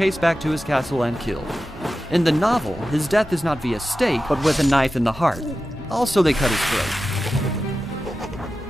chased back to his castle and killed. In the novel, his death is not via stake, but with a knife in the heart. Also, they cut his throat.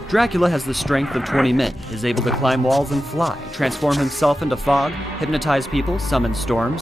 Dracula has the strength of 20 men, is able to climb walls and fly, transform himself into fog, hypnotize people, summon storms,